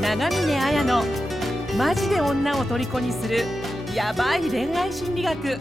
長峰綾のマジで女を虜にするヤバい恋愛心理学。えー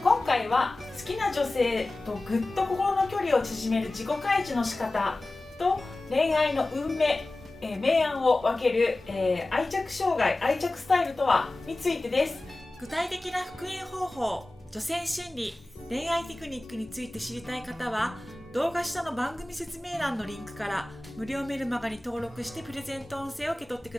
今回は好きな女性とぐっと心の距離を縮める自己開示の仕方と恋愛の運命、えー明暗を分ける、えー愛着障害愛着スタイルとはについてです。具体的な復縁方法女性心理恋愛テクニックについて知りたい方は動画下の番組説明欄のリンクから無料メルマガに登録してプレゼント音声を受け取ってく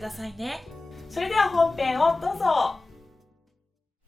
ださいね。それでは本編をどうぞ。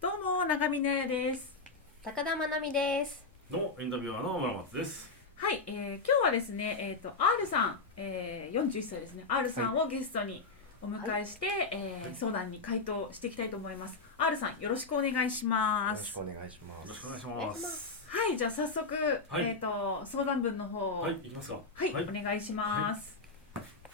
どうも長峰彩です。高田真奈美です。どうもインタビュアーの村松です。はい、えー、今日はですね、えっ、と R さん、えー、41歳ですね。R さんをゲストにお迎えして、えー相談に回答していきたいと思います。R さんよろしくお願いします。よろしくお願いします。よろしくお願い。しますはいじゃあ早速、はい。えっ、と相談文の方はい、行きますか。はい、はい、お願いします、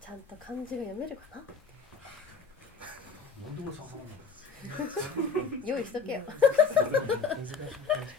ちゃんと漢字が読めるかな？なんで俺笹なん用意しとけよ。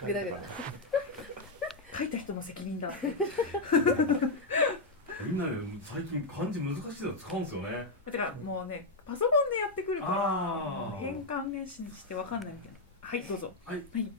ぐだぐだ。書いた人の責任だ。みんなね最近漢字難しいの使うんですよね。だからもうねパソコンでやってくるから変換ねししてわかんないみたいなはいどうぞ。はい、はい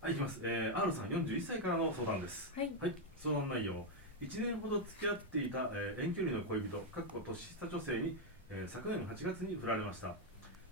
はい、行きます。えー、R さん41歳からの相談です。はいはい、相談内容。1年ほど付き合っていた、えー遠距離の恋人、かっこ年下女性に、えー昨年8月に振られました。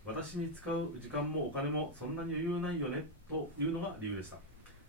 私に使う時間もお金もそんなに余裕ないよねというのが理由でした。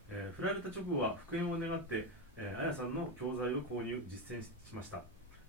えー振られた直後は復縁を願って、えー、あやさんの教材を購入、実践しました。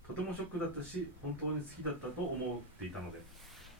とてもショックだったし、本当に好きだったと思っていたので。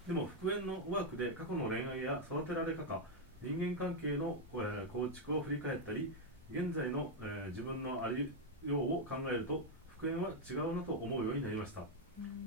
でも復縁のワークで過去の恋愛や育てられ方、人間関係の、えー構築を振り返ったり現在の、えー自分のありようを考えると復縁は違うなと思うようになりました。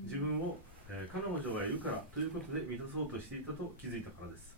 自分を、えー彼女がいるからということで満たそうとしていたと気づいたからです、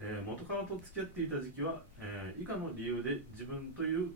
えー元カノと付き合っていた時期は、えー以下の理由で自分という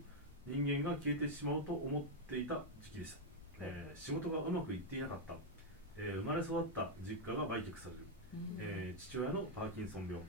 人間が消えてしまうと思っていた時期でした、えー仕事がうまくいっていなかった、えー生まれ育った実家が売却される。えー父親のパーキンソン病、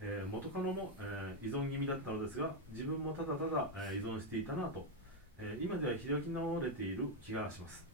えー元カノも、えー依存気味だったのですが自分もただただ、えー依存していたなと、えー今では開き直れている気がします。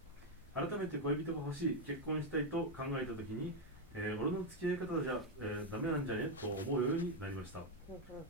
改めて恋人が欲しい結婚したいと考えた時に、えー俺の付き合い方じゃ、えーダメなんじゃね？と思うようになりました、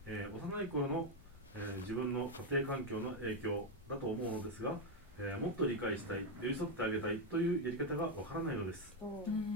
えー幼い頃の、えー自分の家庭環境の影響だと思うのですが、えーもっと理解したい寄り添ってあげたいというやり方がわからないのです。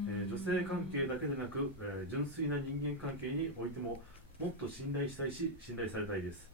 えー女性関係だけでなく、えー純粋な人間関係においてももっと信頼したいし信頼されたいです。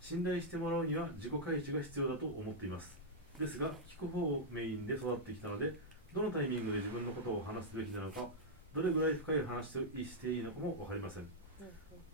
信頼してもらうには自己開示が必要だと思っています。ですが聞く方をメインで育ってきたのでどのタイミングで自分のことを話すべきなのかどれぐらい深い話をしていいのかも分かりません、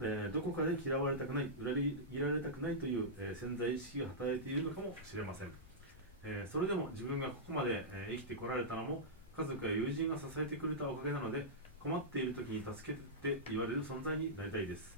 えーどこかで嫌われたくない裏切られたくないという、えー潜在意識が働いているのかもしれません、えーそれでも自分がここまで、えー生きてこられたのも家族や友人が支えてくれたおかげなので困っている時に助けてって言われる存在になりたいです。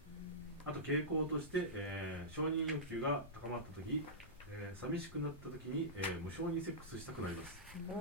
あと傾向として、えー承認欲求が高まった時、えー寂しくなった時に、えー無償にセックスしたくなります、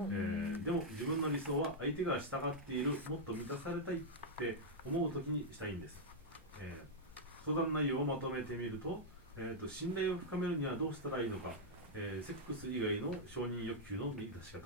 えーでも自分の理想は相手が従っているもっと満たされたいって思う時にしたいんです、えー相談内容をまとめてみると,、えーと信頼を深めるにはどうしたらいいのか、えーセックス以外の承認欲求の満たし方、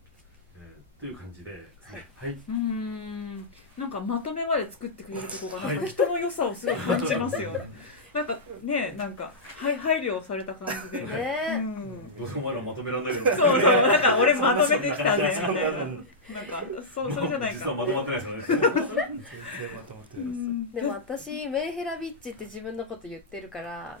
えーという感じですねはい、うーんなんかまとめまで作ってくれるところがはいなんか人の良さをすごい感じますよね。なんかねなんかはい配慮された感じで。うねん。どうせお前らまとめらんないけどそうそうなんか俺まとめてきたねみたいな。なんかそうそれじゃないか。実はまとまってないですよね全然まとまってないです。うんでも私メンヘラビッチって自分のこと言ってるから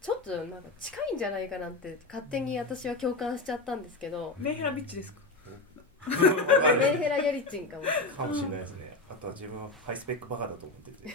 ちょっとなんか近いんじゃないかなんて勝手に私は共感しちゃったんですけど。メンヘラビッチですか？メンヘラやりちんかもかもしれないですね。あとは自分はハイスペックバカだと思ってて。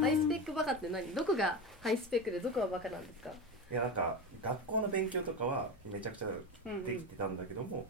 ハイスペックバカって何？どこがハイスペックでどこがバカなんですか？いやなんか学校の勉強とかはめちゃくちゃうんできてたんだけども、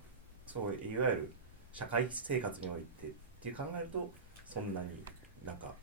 そういわゆる社会生活においてって考えるとそんなになんか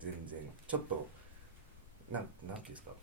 全然ちょっとなんなんていうんですか？うんうん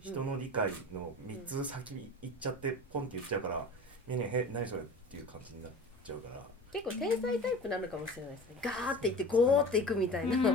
人の理解の3つ先に行っちゃってポンって言っちゃうからみんなへ何それっていう感じになっちゃうから。結構天才タイプなのかもしれないですね。ガーっていってゴーっていくみたいな。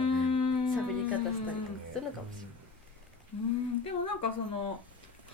喋り方したりとか。するのかもしれない。うん。でもなんかその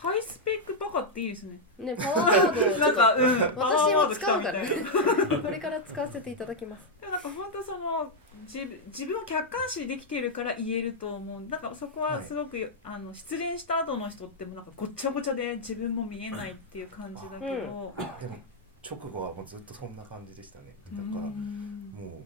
ハイスペックバカっていいですね。ねパワーワードなんかうん。私も使うからパワーワード来たみたいな。これから使わせていただきます。でもなんか本当その自分自分を客観視できているから言えると思う。なんかそこはすごく、あの失恋した後の人ってもなんかごっちゃごちゃで自分も見えないっていう感じだけど、でも直後はもうずっとそんな感じでしたね。うだからもんう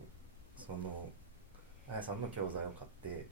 そのあやさんの教材を買って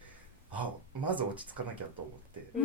あまず落ち着かなきゃと思って、そ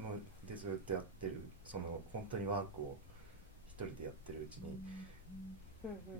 のでずっとやってるその本当にワークを一人でやってるうちに、うんうん。なんてい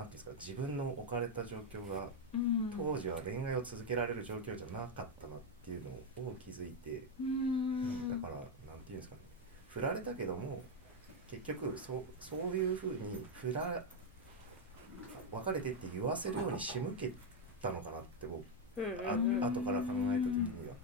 うんですか自分の置かれた状況がうん。当時は恋愛を続けられる状況じゃなかったなっていうのを気づいて、うん。だからなんていうんですかね振られたけども結局そうそういうふうに振ら別れてって言わせるように仕向けたのかなって僕うんあうんうん。後から考えた時には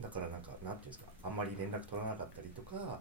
だからなんかなんていうんですかあんまり連絡取らなかったりとか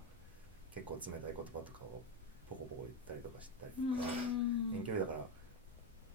結構冷たい言葉とかをポコポコ言ったりとかしてたりとか、遠距離だから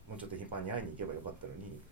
もうちょっと頻繁に会いに行けばよかったのに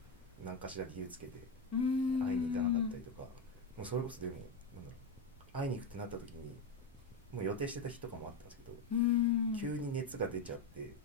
何かしら理由つけて会いに行かなかったりとか、もうそれこそでもなんだろう会いに行くってなった時にもう予定してた日とかもあったんですけど、急に熱が出ちゃって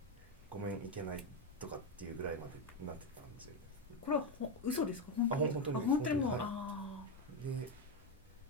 ごめん行けないとかっていうぐらいまでなってたんですよね。これはほ嘘ですか？本当に？あ本当にあ本当にもう、本当にはい。あで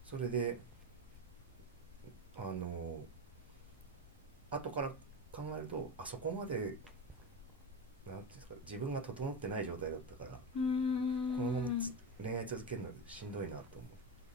それであの後から考えるとあそこまでなんていうんですか自分が整ってない状態だったからこのままつ恋愛続けるのしんどいなと思っ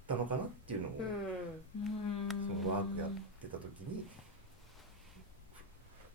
たのかなっていうのを、そのワークやってた時に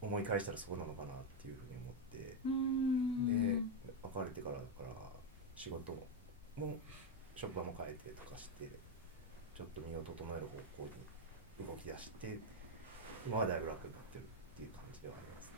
思い返したらそうなのかなっていうふうに思ってで別れてからだから仕事も職場も変えてとかしてちょっと身を整える方向に動き出して今はだいぶ楽になってるっていう感じではあります。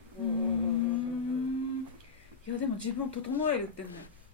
いやでも自分を整えるってね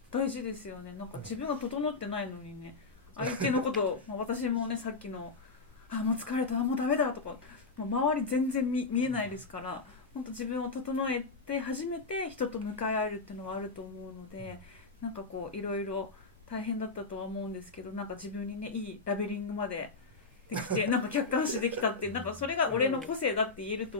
大事ですよねなんか自分が整ってないのにね相手のことを まあ私もねさっきの「あもう疲れたあもうダメだ」とかもう周り全然見見えないですから本当自分を整えて初めて人と向かい合えるっていうのはあると思うのでなんかこういろいろ大変だったとは思うんですけどなんか自分にねいいラベリングまで できてなんか客観視できたっていうなんかそれが俺の個性だって言えると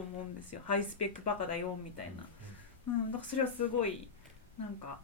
思うんですよ。ハイスペックバカだよみたいな。うん、だからそれはすごいなんか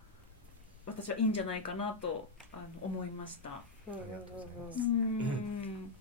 私はいいんじゃないかなとあの思いました。ありがとうございまうすん。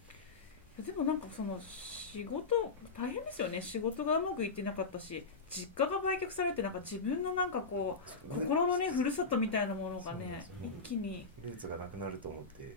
でもなんかその仕事大変ですよね。仕事がうまくいってなかったし実家が売却されてなんか自分のなんかこう心のねふるさとみたいなものがね一気に。ルーツがなくなると思って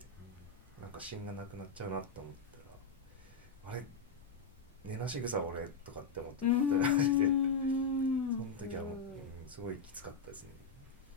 なんか芯がなくなっちゃうなって思ったらあれ？寝なし草俺とかって思ってうたりしてん。その時はもう、すごいきつかったですね。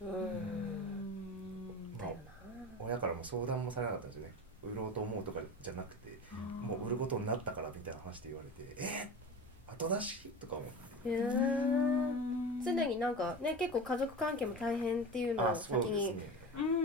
うんうん。だよな親からも相談もされなかったんですよね。売ろうと思うとかじゃなくてもう売ることになったからみたいな話で言われてえー、後出しとか思って。へー。常になんかね結構家族関係も大変っていうのを先に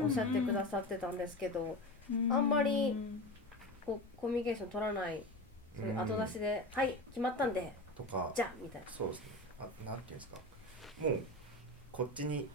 おっしゃってくださってたんですけどあんまりこうコミュニケーション取らないそういう後出しで「はい決まったんでとかじゃあ」みたいな。そうですね。あなんていうんですか。もうこっちに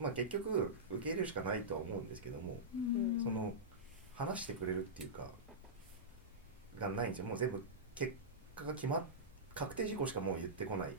まあ結局受け入れるしかないとは思うんですけども、うん。その話してくれるっていうかがないんですよ。もう全部結果が決まっ確定事項しかもう言ってこないし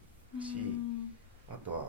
あとは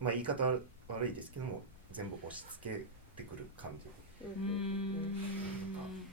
まあ言い方は悪いですけども全部押し付けてくる感じ、うん。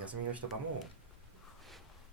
休みの日とかも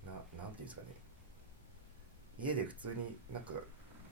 ななんていうんですかね。家で普通になんか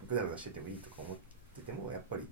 グダグダしててもいいとか思っててもやっぱり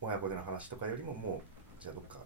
親子での話とかよりももうじゃあどっか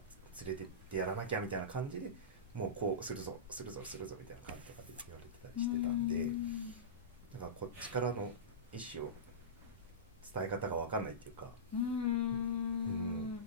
連れてってやらなきゃみたいな感じでもうこうするぞするぞするぞみたいな感じとかでりしてたんでだからこっちからの意思を伝え方が分かんないっていうかうん。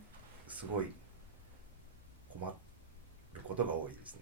すごい困ることが多いですね。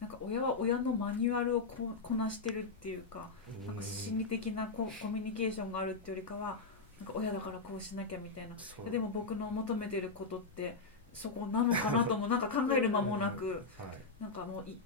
なんか親は親のマニュアルをここなしてるっていうかなんか心理的なココミュニケーションがあるっていうよりかはなんか親だからこうしなきゃみたいな。でも僕の求めてることってそこなのかなともなんか考える間もなくはい。なんかもうい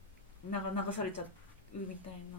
なんか流されちゃうみたいな、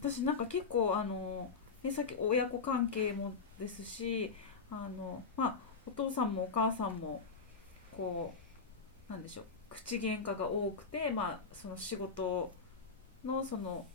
私なんか結構あの、ね、さっき親子関係もですしあの、まあ、お父さんもお母さんもこうなんでしょう口喧嘩が多くて、まあ、その仕事のその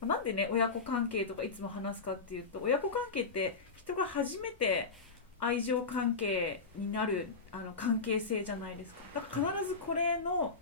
なんでね親子関係とかいつも話すかっていうと親子関係って人が初めて愛情関係になるあの関係性じゃないですか。だから必ずこれの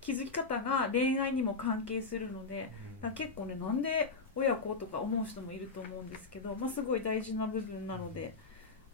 気づき方が恋愛にも関係するのでだ結構ねなんで親子とか思う人もいると思うんですけど、まあ、すごい大事な部分なので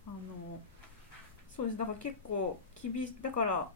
あのそうです。だから結構厳だから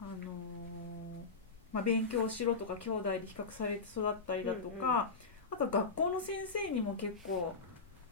あのまあ、勉強しろとか兄弟で比較されて育ったりだとか、うんうん、あと学校の先生にも結構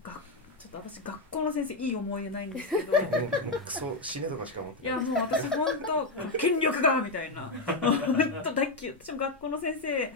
がちょっと私学校の先生いい思い出ないんですけど。クソ死ねとかしか思ってい。やもう私本当権力がみたいな。本当大嫌い。私も学校の先生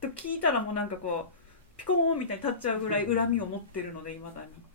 と聞いたらもうなんかこうピコーンみたいに立っちゃうぐらい恨みを持ってるのでいまだに。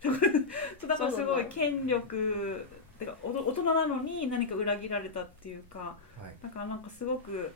そうだからすごい権力てか大人なのに何か裏切られたっていうか、はい、だからなんかすごく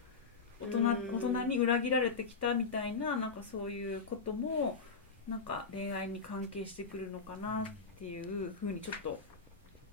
大人大人に裏切られてきたみたいななんかそういうこともなんか恋愛に関係してくるのかなっていうふうにちょっと。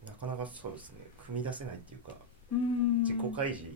なかなかそうですね。組み出せないっていうか自己開示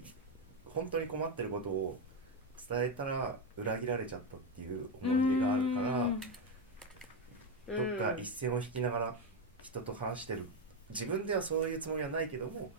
本当に困ってることを伝えたら裏切られちゃったっていう思い出があるからどっか一線を引きながら人と話してる。自分ではそういうつもりはないけども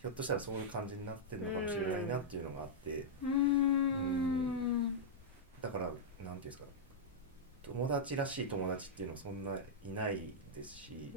ひょっとしたらそういう感じになってるのかもしれないなっていうのがあって。うん。だから何て言うんですか友達らしい友達っていうのはそんないないですし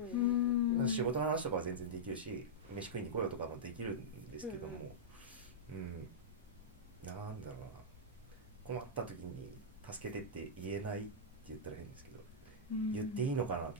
仕事の話とかは全然できるし飯食いに来ようとかもできるんですけどもうん、うん、なんだろうな困った時に助けてって言えないって言ったら変ですけど言っていいのかな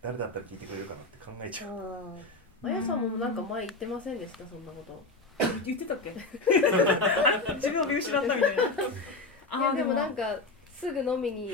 誰だったら聞いてくれるかなって考えちゃう。あやさんもなんか前言ってませんでした？そんなこと。言ってたっけ？自分を見失ったみたいな。いやでもなんかすぐ飲みに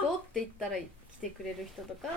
行こうって言ったら来てくれる人とか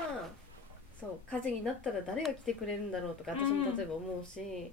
そう火事になったら誰が来てくれるんだろうとか私も例えば思うし、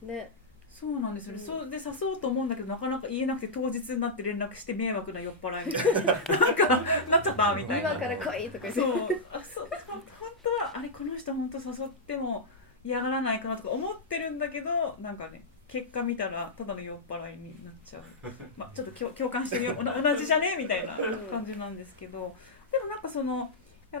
ねそうなんですよね、うん、そうで誘おうと思うんだけどなかなか言えなくて当日になって連絡して迷惑な酔っ払いみたいな。なんかなっちゃったみたいな。今から来いとかそう。あそう。本当はあれこの人本当誘っても嫌がらないかなとか思ってるんだけどなんかね結果見たらただの酔っ払いになっちゃう、まあ、ちょっと共感してみよ。う 同じじゃね？みたいな感じなんですけど。でもなんかそのや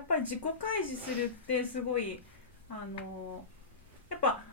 っぱり自己開示するってすごいあのやっぱ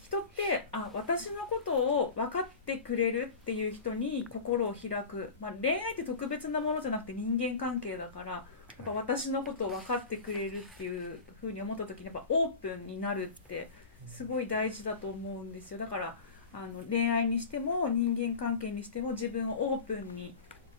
人ってあ私のことを分かってくれるっていう人に心を開く、まあ、恋愛って特別なものじゃなくて人間関係だからやっぱ私のことを分かってくれるっていうふうに思った時にやっぱオープンになるってすごい大事だと思うんですよ。だからあの恋愛にしても人間関係にしても自分をオープンに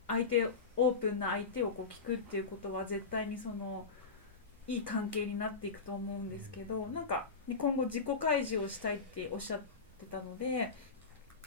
相手オープンな相手をこう聞くっていうことは絶対にそのいい関係になっていくと思うんですけどなんか今後自己開示をしたいっておっしゃってたので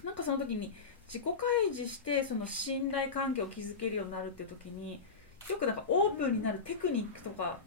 なんかその時に自己開示してその信頼関係を築けるようになるって時によくなんかオープンになるテクニックとか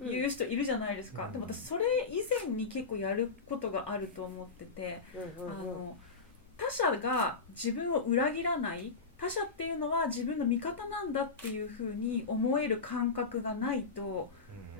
言う人いるじゃないですか、うん、でも私それ以前に結構やることがあると思ってて、うんうんうん、あの他者が自分を裏切らない他者っていうのは自分の味方なんだっていうふうに思える感覚がないと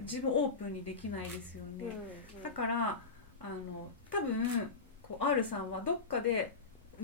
自分オープンにできないですよね、だからあの多分こう R さんはどっかで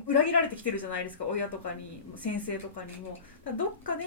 裏切られてきてるじゃないですか親とかに先生とかにも。どっかで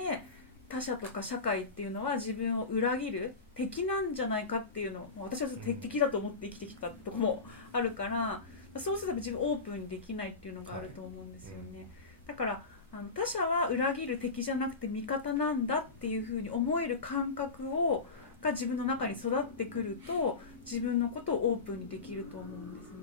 他者とか社会っていうのは自分を裏切る敵なんじゃないかっていうのを私は敵だと思って生きてきたとこもあるからそうすると自分オープンにできないっていうのがあると思うんですよね、だからあの他者は裏切る敵じゃなくて味方なんだっていうふうに思える感覚をが自分の中に育ってくると自分のことをオープンにできると思うんですね。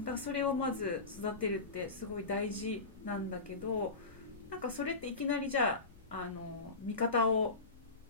だからそれをまず育てるってすごい大事なんだけどなんかそれっていきなりじゃああの味方を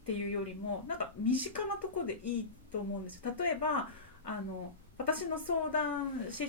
っていうよりもなんか身近なとこでいいと思うんですよ。例えばあの私の相談し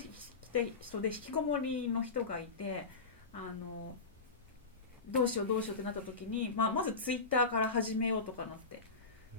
て人で引きこもりの人がいてあのどうしようどうしようってなった時に、まあ、まずツイッターから始めようとかなって。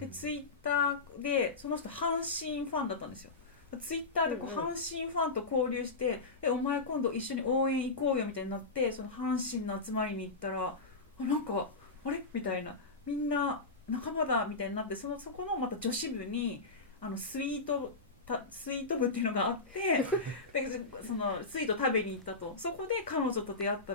でツイッターでその人阪神ファンだったんですよ。ツイッターでこう阪神ファンと交流して「えお前今度一緒に応援行こうよ」みたいになってその阪神の集まりに行ったらあなんかあれ？みたいな。みんな仲間だみたいになってそのそこのまた女子部にあのスイートたスイート部っていうのがあって でそのスイート食べに行ったと。そこで彼女と出会った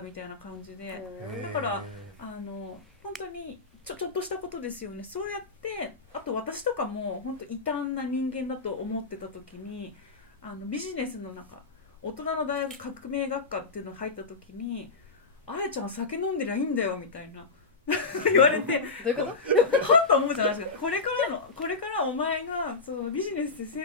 みたいな感じで。だからあの本当にちょちょっとしたことですよね。そうやってあと私とかも本当異端な人間だと思ってた時にあのビジネスの中大人の大学革命学科っていうの入った時に「あやちゃん酒飲んでりゃいいんだよ」みたいな 言われてどういうこと？はと思うじゃないですか。これからのこれからお前がそのビジネスで成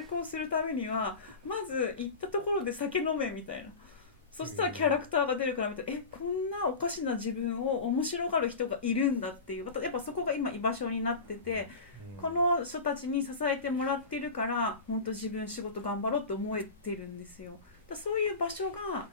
功するためにはまず行ったところで酒飲めみたいな。そしたらキャラクターが出るからみたいな。えこんなおかしな自分を面白がる人がいるんだっていう。やっぱそこが今居場所になってて、この人たちに支えてもらってるから本当自分仕事頑張ろうって思えてるんですよ。だそういう場所が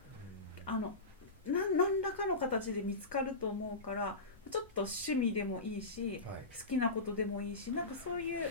あの何らかの形で見つかると思うからちょっと趣味でもいいし、はい、好きなことでもいいしなんかそういう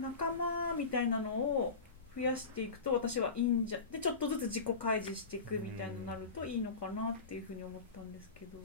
仲間みたいなのを増やしていくと私はいいんじゃでちょっとずつ自己開示していくみたいになるといいのかなっていうふうに思ったんですけど。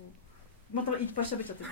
またいっぱい喋っちゃってこ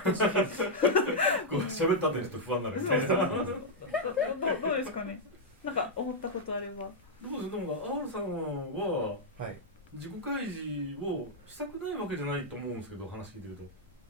う 喋った後にちょっと不安になる。みたいなどどうですかね？なんか思ったことあれば。どうですでも R さんは、はい、自己開示をしたくないわけじゃないと思うんですけど話聞いてると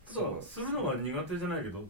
そうするのは苦手じゃないけど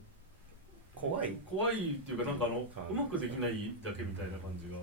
怖い？怖いっていうかなんかあのうまくできないだけみたいな感じが。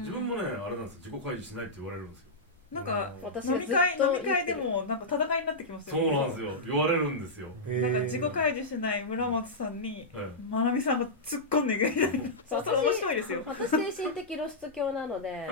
自分もねあれなんです自己開示しないって言われるんですよ。なんか飲み会飲み会でもなんか戦いになってきますよ、ね、そうなんですよ。言われるんですよ。なんか自己開示しない村松さんに、まなみさんが突っ込んでいくみたいなそう面白いですよ。私精神的露出狂なので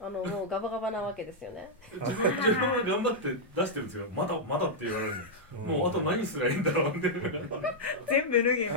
あのもうガバガバなわけですよね。自分自分は頑張って出してるんですよ。まだまだって言われるの、もうあと何すりゃいいんだろうって。全部脱げ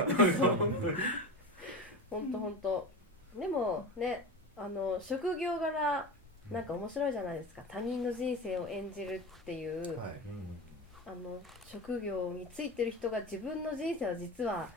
本当本当でもねあの職業柄なんか面白いじゃないですか。他人の人生を演じるっていう、はい、あの職業についてる人が自分の人生は実は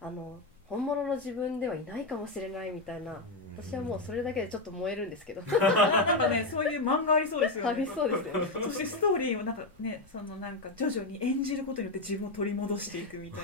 あの本物の自分ではいないかもしれないみたいな、私はもうそれだけでちょっと燃えるんですけど。なんかねそういう漫画ありそうですよね。ありそうですね。そしてストーリーをなんかねそのなんか徐々に演じることによって自分を取り戻していくみたい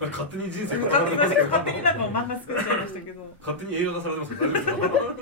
な。勝手に人生勝手に勝手になんか漫画作っちゃいましたけど。勝手に映画化されてますけど大丈夫ですか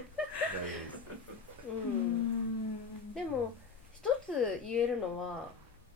うん。でも一つ言えるのは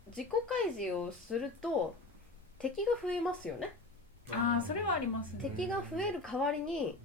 自己開示をすると敵が増えますよね。ああそれはあります、ね、敵が増える代わりに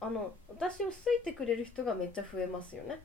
あの私を好いてくれる人がめっちゃ増えますよね。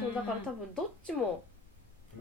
そうだから多分どっちも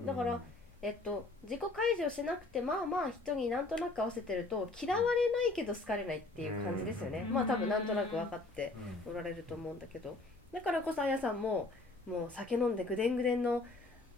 だからえっと自己開示をしなくてまあまあ人になんとなく合わせてると嫌われないけど好かれないっていう感じですよね。まあ多分なんとなく分かっておられると思うんだけど。だからこそあやさんももう酒飲んでぐでんぐでんの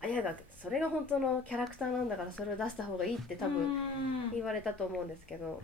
あやがそれが本当のキャラクターなんだからそれを出した方がいいって多分言われたと思うんですけど、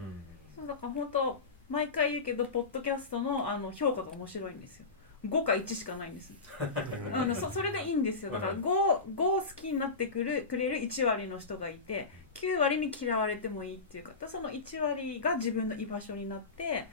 そうだから本当毎回言うけどポッドキャストのあの評価が面白いんですよ。5か1しかないんです。あのそそれでいいんですよ。だから 5, 5好きになってくるくれる1割の人がいて9割に嫌われてもいいっていうかその1割が自分の居場所になって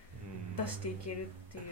出していけるっていう。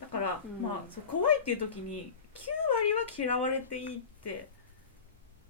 だから、まあそう怖いっていう時に9割は嫌われていいって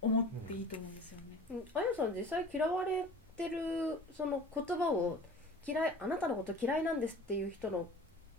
思っていいと思うんですよね。あやさん実際嫌われてるその言葉を嫌いあなたのこと嫌いなんですっていう人の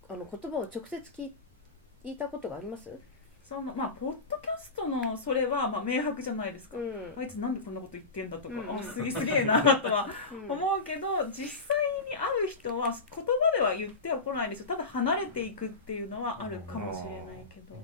あの言葉を直接聞いたことがあります？そのまあポッドキャストのそれはまあ明白じゃないですか、うん、あいつなんでこんなこと言ってんだとか、うん、あすげすげえなとは 思うけど、実際に会う人は言葉では言ってはこないですよ。ただ離れていくっていうのはあるかもしれないけど。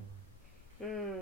うん。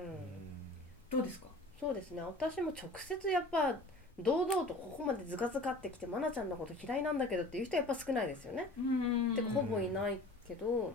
どうですか？そうですね。私も直接やっぱ堂々とここまでズカズカってきて愛菜ちゃんのこと嫌いなんだけどっていう人はやっぱ少ないですよね。てかほぼいないけど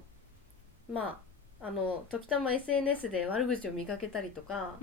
まああの時たま SNS で悪口を見かけたりとか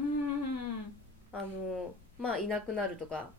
あのまあいなくなるとか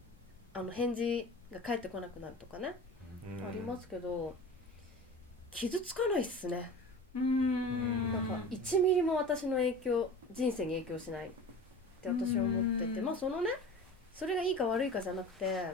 あの返事が返ってこなくなるとかねありますけど傷つかないっすね。うん。なんか1ミリも私の影響人生に影響しないって私は思っててまあそのねそれがいいか悪いかじゃなくて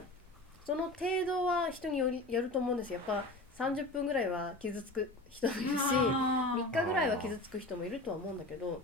その程度は人によりやると思うんですよ。やっぱ30分ぐらいは傷つく人もいるし3日ぐらいは傷つく人もいるとは思うんだけど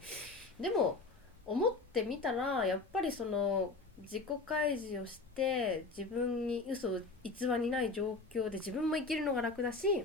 でも思ってみたらやっぱりその自己開示をして自分に嘘を偽りない状況で自分も生きるのが楽だし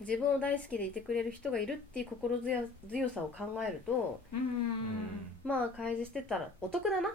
自分を大好きでいてくれる人がいるっていう心強さを考えると、うん、まあ開示してたらお得だな。っ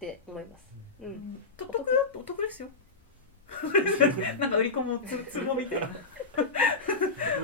て思います。うん、お得お得ですよ。なんか売り込むつ つぼみたいな。な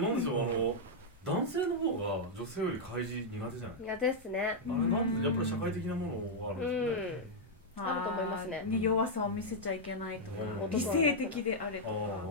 んでしょうあの男性の方が女性より開示苦手じゃない？苦手ですね。あれなんでやっぱり社会的なものがあるんですね。あると思いますね。ね弱さを見せちゃいけないとか、理性的であれとか、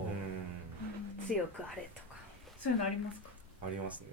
強くあれとか。そういうのありますか？ありますね。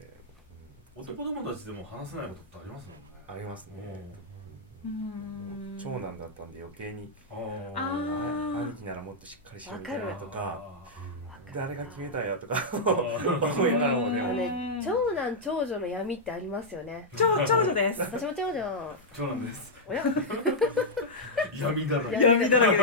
男友達でも話せないことってありますもんね。ありますね。長男だったんで余計に。兄貴ならもっとしっかりしろみたいなとか。誰が決めたやとか。思いながらもね。長男長女の闇ってありますよね。長 長女です。私も長女。長男です。親。闇だらけ。闇だらけ。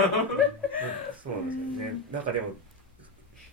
そうなんですよね。なんかでも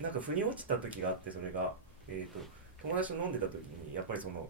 なんか腑に落ちた時があってそれが。えっ、と友達と飲んでた時にやっぱりその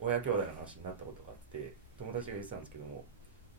親兄弟の話になったことがあって友達が言ってたんですけども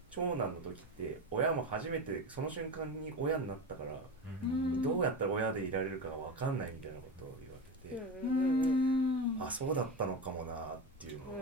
長男の時って親も初めてその瞬間に親になったから、どうやったら親でいられるか分かんないみたいなことを言われてて、あそうだったのかもなっていうのを思っ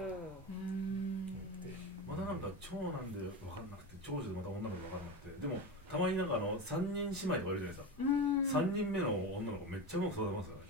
て。まだなんか長男で分かんなくて長女でまた女の子で分かんなくてでもたまになんかあの3人姉妹とかいるじゃないですか。3人目の女の子めっちゃうまく育てますよね。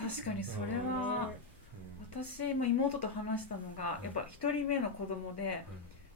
確かにそれは、私も妹と話したのがやっぱ1人目の子供で、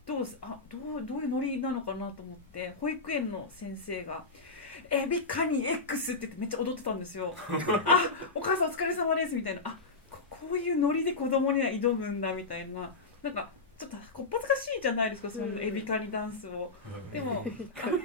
どうあどうどういうノリなのかなと思って保育園の先生が「エビカニ X」って言ってめっちゃ踊ってたんですよ。あお母さんお疲れ様ですみたいなあここういうノリで子供には挑むんだみたいななんかちょっとこっぱずかしいじゃないですかそういうエビカニダンスを。でも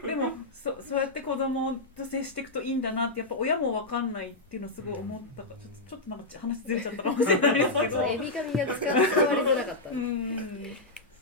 でもそそうやって子供と接していくといいんだなってやっぱ親も分かんないっていうのをすごい思ったからちょっとちょっとなんか話ずれちゃったかもしれないですけど。エビカニが伝わりづらかった。うん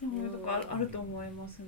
そういうとこあると思いますね。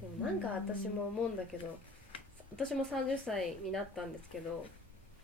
でもなんか私も思うんだけど私も30歳になったんですけど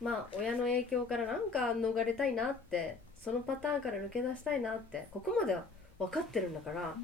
まあ親の影響からなんか逃れたいなってそのパターンから抜け出したいなってここまでは分かってるんだから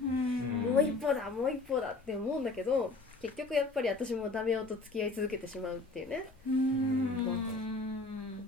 もう一歩だもう一歩だって思うんだけど結局やっぱり私もダメ男と付き合い続けてしまうっていうね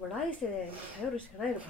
もう来世に頼るしかないのか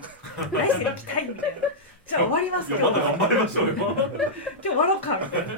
来世に行きたいみたいなじゃあ終わりますよ。まだ頑張りましょうよ。今日終わろうかみたいな。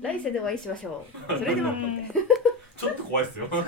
来世でお会いしましょう。それでは ちょっと怖いですよ。な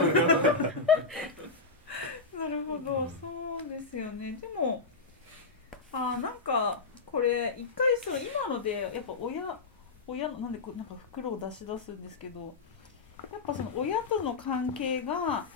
るほど、そうですよね。でもあなんかこれ一回そう今のでやっぱ親親のなんでこなんか袋を出し出すんですけど、やっぱその親との関係が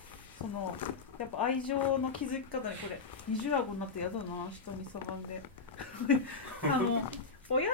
そのやっぱ愛情の築き方にこれ二重顎になってやだな下にしゃがんで。あの親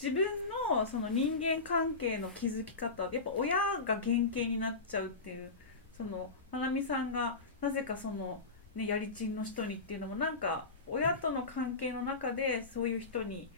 自分のその人間関係の築き方やっぱ親が原型になっちゃうっていうそのまなみさんがなぜかその、ね、やりちんの人にっていうのもなんか親との関係の中でそういう人に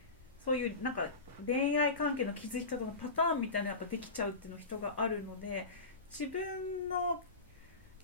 そういうなんか恋愛関係の築き方のパターンみたいなやっぱできちゃうっていうの人があるので自分の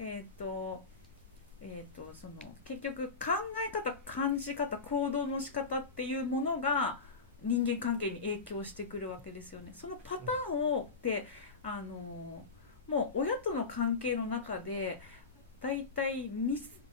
えっ、ー、とえーと、その結局考え方感じ方行動の仕方っていうものが人間関係に影響してくるわけですよね。そのパターンをってあのもう親との関係の中でだいたい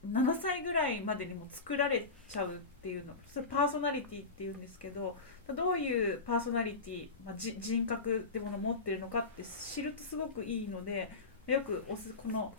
7歳ぐらいまでにも作られちゃうっていうのそれパーソナリティっていうんですけどどういうパーソナリティ、まあ、人格ってものを持ってるのかって知るとすごくいいのでよくおすこの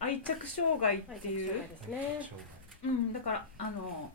愛着障害っていう、ね、うん、だからあの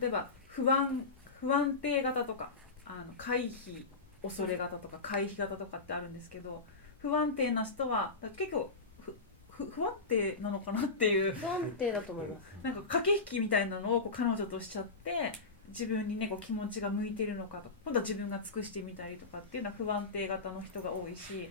例えば不安不安定型とかあの回避恐れ型とか回避型とかってあるんですけど不安定な人は結構ふふ不安定なのかなっていう不安定だと思います。なんか駆け引きみたいなのをこう彼女としちゃって自分にねこう気持ちが向いてるのかと今度は自分が尽くしてみたりとかっていうのは不安定型の人が多いし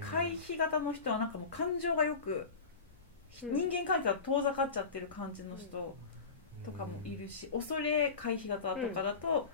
回避型の人はなんかもう感情がよく人間関係が遠ざかっちゃってる感じの人とかもいるし、恐れ回避型とかだと、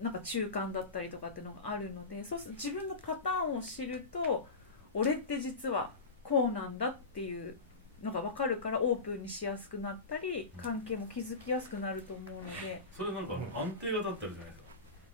なんか中間だったりとかっていうのがあるのでそうすると自分のパターンを知ると俺って実はこうなんだっていうのが分かるからオープンにしやすくなったり関係も築きやすくなると思うので。それなんか安定型ってあるじゃないですか。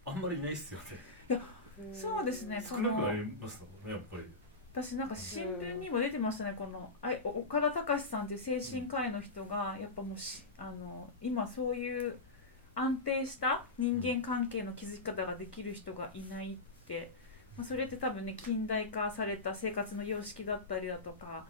あんまりいないっすよね。いやそうですね。少なくなりますもんねやっぱり私なんか新聞にも出てましたね、このあ岡田隆さんっていう精神科医の人がやっぱもうしあの今そういう安定した人間関係の築き方ができる人がいないって、まあ、それって多分ね近代化された生活の様式だったりだとか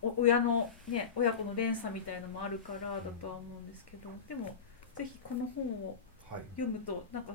親のね親子の連鎖みたいのもあるからだとは思うんですけどでもぜひこの本を読むとなんか、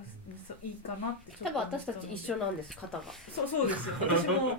いいかなって多分私たち一緒なんです型が。そうそうですよ。私も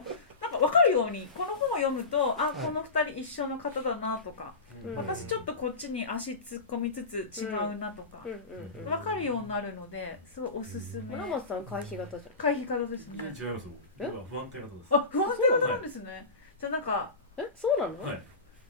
なんか分かるようにこの本を読むとあこの2人一緒の方だなとか、うん、私ちょっとこっちに足突っ込みつつ違うなとか、分かるようになるのですごいおすすめ。村松さん回避型じゃん。回避型ですね。違いますえ？不安定型です。あ不安定型なんですね、じゃあなんかえ？そうなの？はい。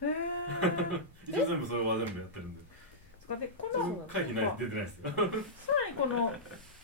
へえ 一応全部それは全部やってるんででこの回避ない出てないですよ。さらにこの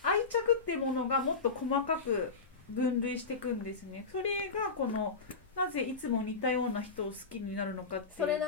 愛着っていうものがもっと細かく分類していくんですね。それがこのなぜいつも似たような人を好きになるのかっていうと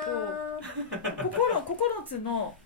9 つの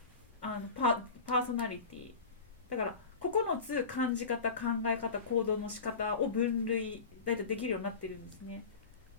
あのパパーソナリティ。だから9つ感じ方考え方行動の仕方を分類大体できるようになってるんですね。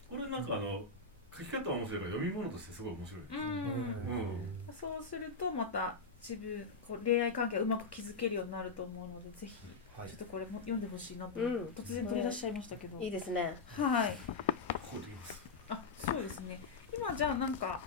これなんかあの書き方は面白いから読み物としてすごい面白い。です、ね、うん、そうするとまた自分こう恋愛関係をうまく築けるようになると思うのでぜひ、はい、ちょっとこれも読んでほしいなと、うん、突然取り出しちゃいましたけど、いいですね。はい。こうできます。あそうですね。今じゃあなんか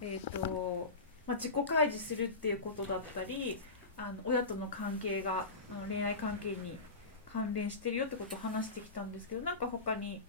えっ、ー、と、まあ、自己開示するっていうことだったりあの親との関係があの恋愛関係に関連してるよってことを話してきたんですけどなんか他に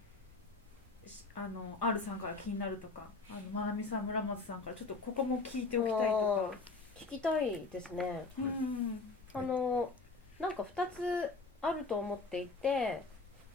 あの R さんから気になるとかあのまなみさん村松さんからちょっとここも聞いておきたいとか。聞きたいですね、うん、あのなんか2つあると思っていて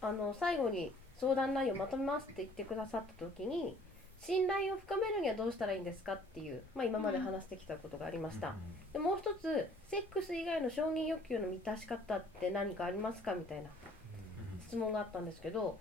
あの最後に相談内容まとめますって言ってくださった時に信頼を深めるにはどうしたらいいんですかっていう、まあ、今まで話してきたことがありました、うん、でもう一つセックス以外の承認欲求の満たし方って何かありますかみたいな質問があったんですけど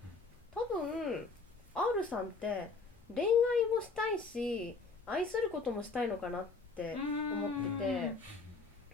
多分 R さんって恋愛もしたいし愛することもしたいのかなって思ってて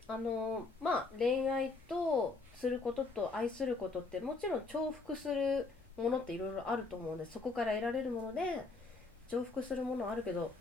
あのまあ恋愛とすることと愛することってもちろん重複するものっていろいろあると思うんでそこから得られるもので重複するものあるけど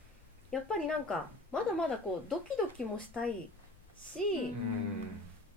やっぱりなんかまだまだこうドキドキもしたいし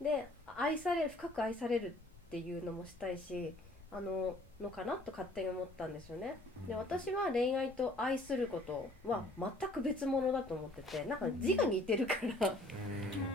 で愛される深く愛されるっていうのもしたいしあののかなと勝手に思ったんですよね。で私は恋愛と愛することは全く別物だと思っててなんか字が似てるから。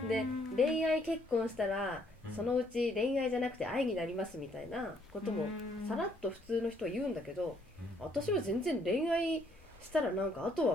で恋愛結婚したらそのうち恋愛じゃなくて愛になりますみたいなこともさらっと普通の人は言うんだけど私は全然恋愛したらなんかあとは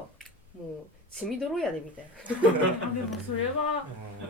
もう血みどろやでみたいな。でもそれは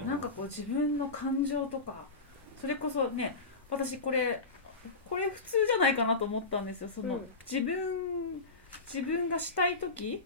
なんかこう自分の感情とかそれこそね私これこれ普通じゃないかなと思ったんですよ。その、うん、自分自分がしたい時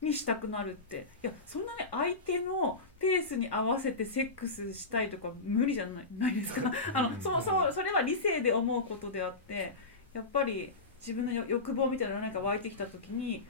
にしたくなるって。いやそんなね相手のペースに合わせてセックスしたいとか無理じゃないないですか？あのそうそうそれは理性で思うことであってやっぱり自分の欲望みたいな何か湧いてきた時に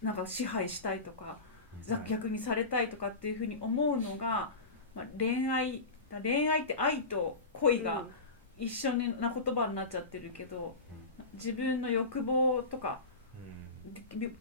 なんか支配したいとか逆にされたいとかっていうふうに思うのが、まあ、恋愛恋愛って愛と恋が、うん一緒な言葉になっちゃってるけど、自分の欲望とか、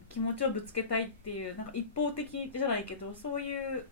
気持ちをぶつけたいっていうなんか一方的じゃないけどそういう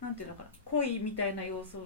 なんていうのかな恋みたいな要素っ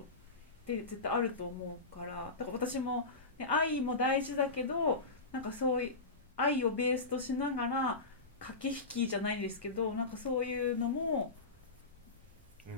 て絶対あると思うからだから私も、ね、愛も大事だけどなんかそういう愛をベースとしながら駆け引きじゃないんですけどなんかそういうのも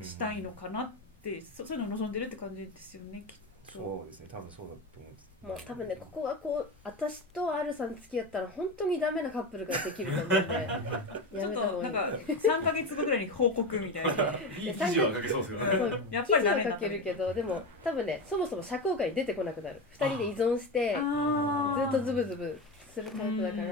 したいのかなって、そういうのを望んでるって感じですよねきっそう。ですね。多分そうだと思うんです。もう多分ねここがこう私と R さん付き合ったら本当にダメなカップルができると思うんで やめた方がいい。なんか3か月後ぐらいに報告みたいな。いい記事は書けそうですよね。やっぱり記事は書けるけどでも多分ねそもそも社交界に出てこなくなる。2人で依存してずっとズブズブするタイプだから。い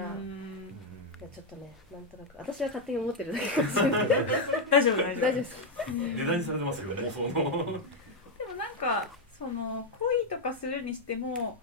やちょっとねなんとなく私は勝手に思ってるだけかもしれない。大丈夫大丈夫。大丈夫です。値段にされてますけど妄想の。でもなんかその恋とかするにしても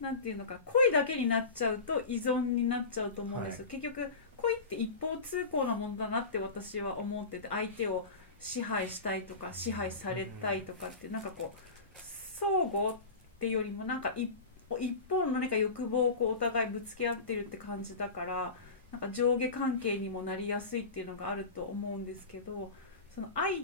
なんていうのか恋だけになっちゃうと依存になっちゃうと思うんです、はい、結局恋って一方通行なものだなって私は思ってて相手を支配したいとか支配されたいとかってなんかこう相互ってよりもなんか一一方の何か欲望をこうお互いぶつけ合ってるって感じだからなんか上下関係にもなりやすいっていうのがあると思うんですけどその愛っ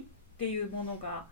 ていうものが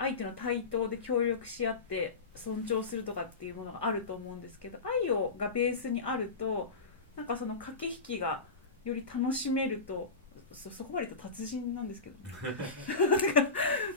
相手の対等で協力し合って尊重するとかっていうものがあると思うんですけど愛をがベースにあるとなんかその駆け引きがより楽しめるとそそこまで言うと達人なんですけど。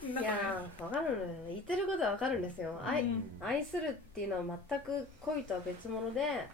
いやわかる。の言ってることはわかるんですよ。愛,、愛するっていうのは全く恋とは別物で、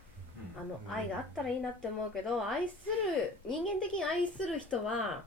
あの愛があったらいいなって思うけど愛する人間的に愛する人は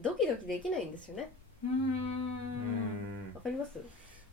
ドキドキできないんですよね。うん。わかります？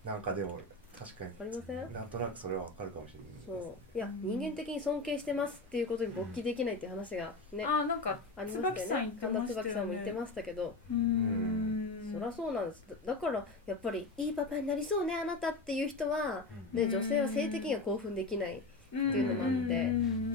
なんかでも確かに。ありません？なんとなくそれはわかるかもしれないそう。いや人間的に尊敬してますっていうことに勃起できないっていう話がね、あなんかありましたよね。神田椿さんも言ってましたけどうん。そりゃそうなんです。だからやっぱりいいパパになりそうねあなたっていう人は、ね、女性は性的には興奮できないっていうのもあって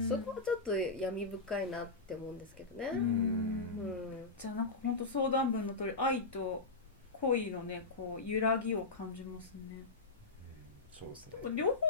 そこはちょっと闇深いなって思うんですけどね。うん。じゃあなんか本当相談文の通り愛と恋のねこう揺らぎを感じますね。そうですね。両方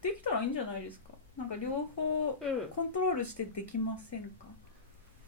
できたらいいんじゃないですか？なんか両方コントロールしてできませんか、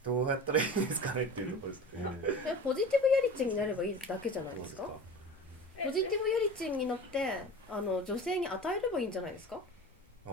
どうやったらいいんですかねっていうところですね、えポジティブやりちんになればいいだけじゃないですか？ポジティブやりちんになってあの女性に与えればいいんじゃないですか？ああ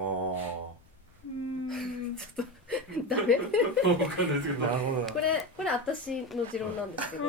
うん。ちょっとダメ？なるほどこれこれ私の持論なんですけど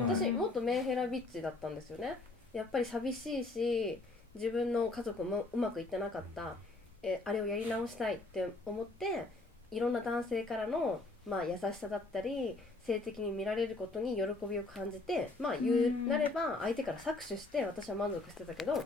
私もっとメンヘラビッチだったんですよね。やっぱり寂しいし自分の家族もうまくいってなかった。えあれをやり直したいって思っていろんな男性からの、まあ、優しさだったり性的に見られることに喜びを感じてまあ言うなれば相手から搾取して私は満足してたけど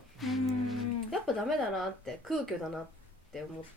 やっぱダメだなって空虚だなって思って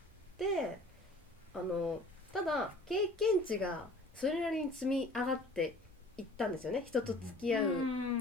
あのただ経験値がそれなりに積み上がっていったんですよね。人と付き合う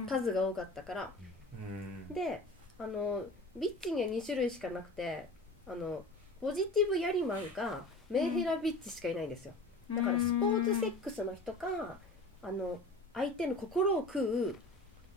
数が多かったから。であのビッチには2種類しかなくてあのポジティブヤリマンかメンヘラビッチしかいないんですよ。だからスポーツセックスの人かあの相手の心を食う、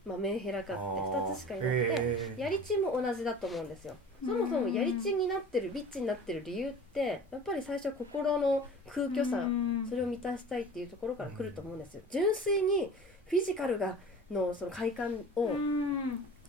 まあ、メンヘラかって2つしかいなくてやりちんも同じだと思うんですよ。そもそもやりちんになってるビッチになってる理由ってやっぱり最初は心の空虚さそれを満たしたいっていうところから来ると思うんですよ。純粋にフィジカルがのその快感を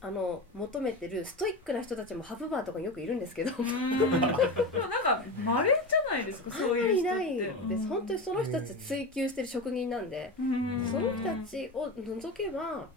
あの求めてるストイックな人たちもハブバーとかによくいるんですけど。なんか稀じゃないですかそういう人って。いないです。本当にその人たち追求してる職人なんでその人たちを除けば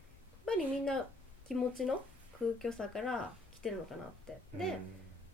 ぱりみんな気持ちの空虚さから来てるのかなって。で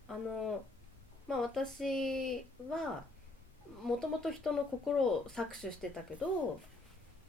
あのまあ私はもともと人の心を搾取してたけど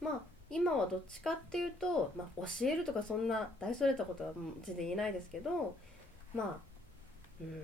まあ今はどっちかっていうと、まあ、教えるとかそんな大それたことは全然言えないですけどまあうん、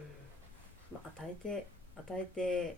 まあ、与えて与えて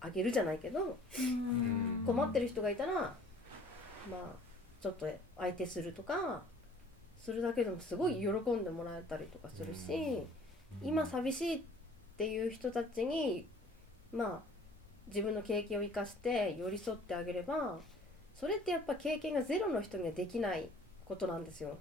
あげるじゃないけど困ってる人がいたらまあちょっと相手するとかするだけでもすごい喜んでもらえたりとかするし今寂しいっていう人たちにまあ自分の経験を生かして寄り添ってあげればそれってやっぱ経験がゼロの人にはできないことなんですよ。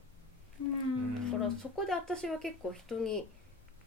だからそこで私は結構人に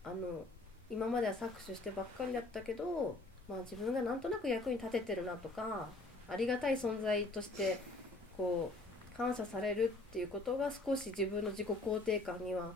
あの今までは搾取してばっかりだったけど、まあ、自分がなんとなく役に立ててるなとかありがたい存在としてこう感謝されるっていうことが少し自分の自己肯定感には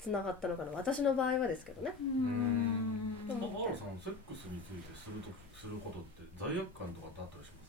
つながったのかな。私の場合はですけどね。うん。マロさん。セックスについてするとすることって罪悪感とかってあったりします？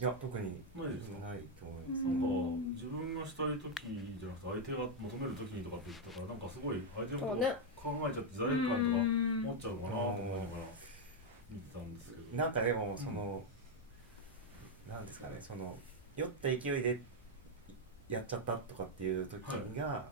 いや特にないですかないと思いますなんか自分がしたい時じゃなくて相手が求める時にとかって言ったからなんかすごい相手のこと考えちゃって罪悪感とか持っちゃうのかなと思いながら。見てたんですけど。なんかでもその、うん、なんですかねその酔った勢いでやっちゃったとかっていう時が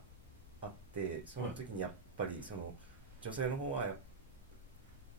あって、はい、その時にやっぱりその女性の方は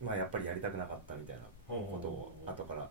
まあやっぱりやりたくなかったみたいなことを後から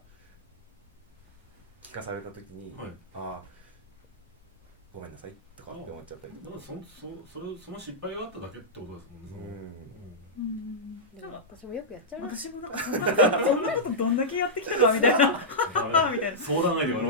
聞かされた時に、はい、ああごめんなさいとかって思っちゃったりとか。そそそれその失敗があっただけってことですもんね。うんでも私もよくやっちゃう私もなんかそんな そんなことどんだけやってきたかみたいな。みたいな。相談相手言わ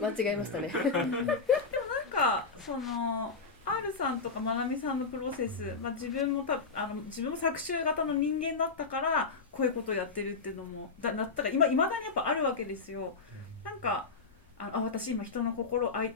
な間違えましたね。でもなんかその愛 R さんとかまなみさんのプロセス、まあ、自分もたあの自分も作詞型の人間だったからこういうことをやってるっていうのもだなったら今いまだにやっぱあるわけですよ。なんかああ私今人の心相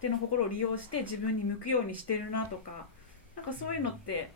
手の心を利用して自分に向くようにしてるなとかなんかそういうのって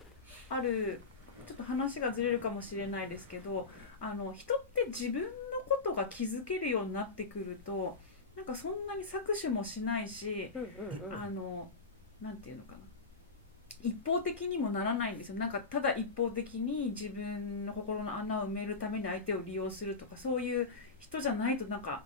あるちょっと話がずれるかもしれないですけどあの人って自分のことが気づけるようになってくるとなんかそんなに搾取もしないし、うんうんうん。あのなんていうのかな。一方的にもならないんですよ。なんかただ一方的に自分の心の穴を埋めるために相手を利用するとかそういう人じゃないとなんか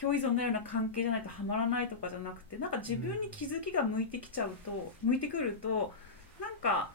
共依存になるような関係じゃないとハマらないとかじゃなくてなんか自分に気づきが向いてきちゃうと、向いてくるとなんか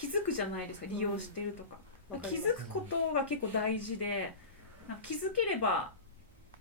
気づくじゃないですか利用してるとか、気わかります。づくことが結構大事で気づければ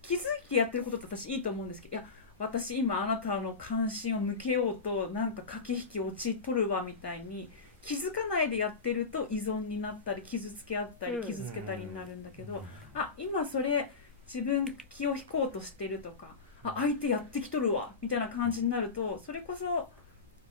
気づいてやってることって私いいと思うんですけどいや私今あなたの関心を向けようとなんか駆け引き陥っとるわみたいに気づかないでやってると依存になったり傷つけ合ったりうん。傷つけたりになるんだけど、あ今それ自分気を引こうとしてるとかあ相手やってきとるわみたいな感じになるとそれこそ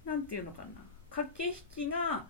なんていうのかな駆け引きが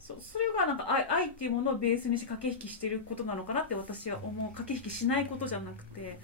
そそれがなんか愛愛っていうものをベースにして駆け引きしてることなのかなって私は思う駆け引きしないことじゃなくて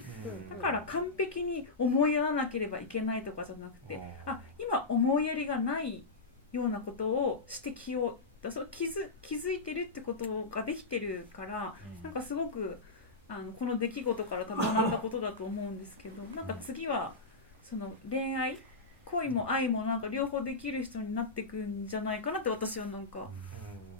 だから完璧に思いやらなければいけないとかじゃなくてあ今思いやりがないようなことを指摘をだその気づ気づいてるってことができてるからなんかすごくあのこの出来事から多分学んだことだと思うんですけどなん。か次はその恋愛恋も愛もなんか両方できる人になっていくんじゃないかなって私はなんか、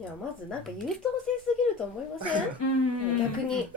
いやまずなんか優等生すぎると思いません？うん。逆に。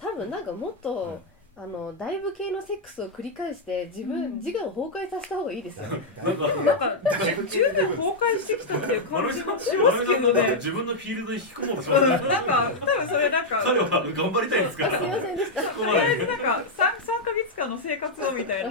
多分なんかもっと、あのだいぶ系のセックスを繰り返して自分、うん。自我を崩壊させた方がいいですよなんかなんか十分崩壊してきたっていう感じもしますけどね。自分のフィールドに引き込もうとしう。ん。ますなんか多分それなんか彼は頑張りたいんですかあらすいませんでした。とりあえずなんか三三ヶ月間の生活をみたいな。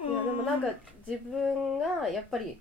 いやでもなんか自分がやっぱり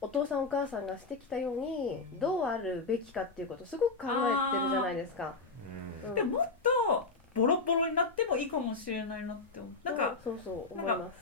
お父さんお母さんがしてきたようにどうあるべきかっていうことをすごく考えてるじゃないですか。うんでももっとボロボロになってもいいかもしれないなって思う。なんかそうそう思います。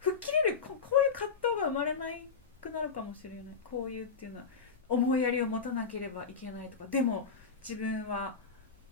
吹っ切れるここういう葛藤が生まれないくなるかもしれない。こういうっていうのは思いやりを持たなければいけないとか、でも自分は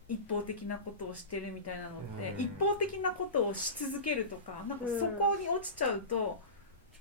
一方的なことをしてるみたいなのって、うん一方的なことをし続けるとか、なんかうんそこに落ちちゃうと。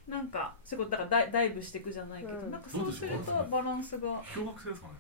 なんかそういうことだからダイダイブしていくじゃないけど、うん。なんかそうするとバランスが。小学生ですかね。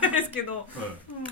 ないですけど、はい。うん、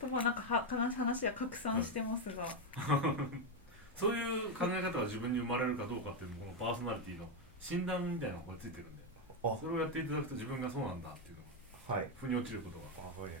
とまあなんかは話話は拡散してますが、そういう考え方が自分に生まれるかどうかっていうのもこのパーソナリティの診断みたいなのがこれついてるんで。あ。それをやっていただくと自分がそうなんだっていうのがはい。腑に落ちることがあるかもしれない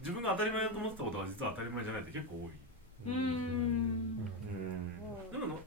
自分が当たり前だと思ってたことが実は当たり前じゃないって結構多い。うーん。うん。でも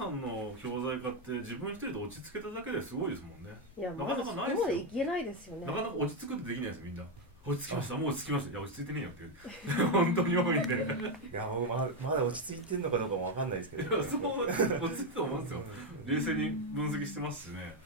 さんの教材化って自分一人で落ち着けただけですごいですもんね。いやなかなかないですよ。いけないですよね。な。かなか落ち着くってできないですよみんな。落ち着きましたもう落ち着きました。いや落ち着いてねえよって。本当に多いんで。いやもうままだ落ち着いてるのかどうかもわかんないですけど。いやそう落ち着いてると思うんですよ。冷静に分析してますしね。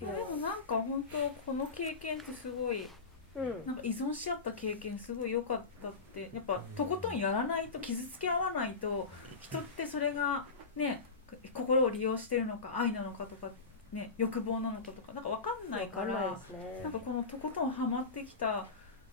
いや。でもなんか本当この経験ってすごいうん。なんか依存し合った経験すごい良かったってやっぱとことんやらないと傷つけ合わないと人ってそれがね心を利用してるのか愛なのかとかね欲望なのかとかなんか分かんないかわかんないらね。なんかこのとことんハマってきた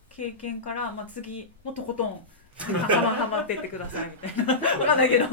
経験から、まあ、次もとことんはまはまってってくださいみたいな。分かんないけど。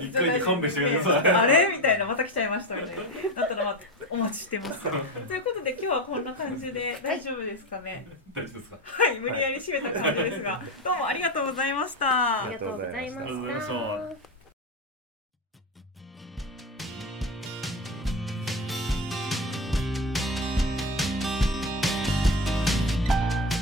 一回で勘弁してください。あれ？みたいなまた来ちゃいましたみたいな。だったら、まあ、お待ちしてます。ということで今日はこんな感じで大丈夫ですかね？大丈夫ですか？はい無理やり締めた感じですがどうもありがとうございました。ありがとうございました。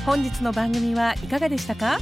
本日の番組はいかがでしたか？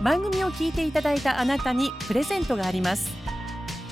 番組を聞いていただいたあなたにプレゼントがあります。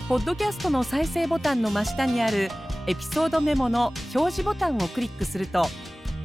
ポッドキャストの再生ボタンの真下にあるエピソードメモの表示ボタンをクリックすると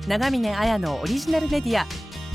長峰綾のオリジナルメディア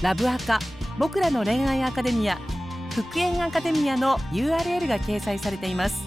ラブアカ僕らの恋愛アカデミア復縁アカデミアの URL が掲載されています。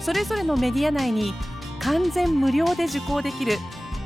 それぞれのメディア内に完全無料で受講できる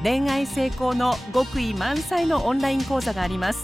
恋愛成功の極意満載のオンライン講座があります。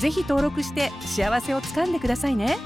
ぜひ登録して幸せをつかんでくださいね。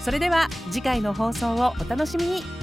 それでは次回の放送をお楽しみに。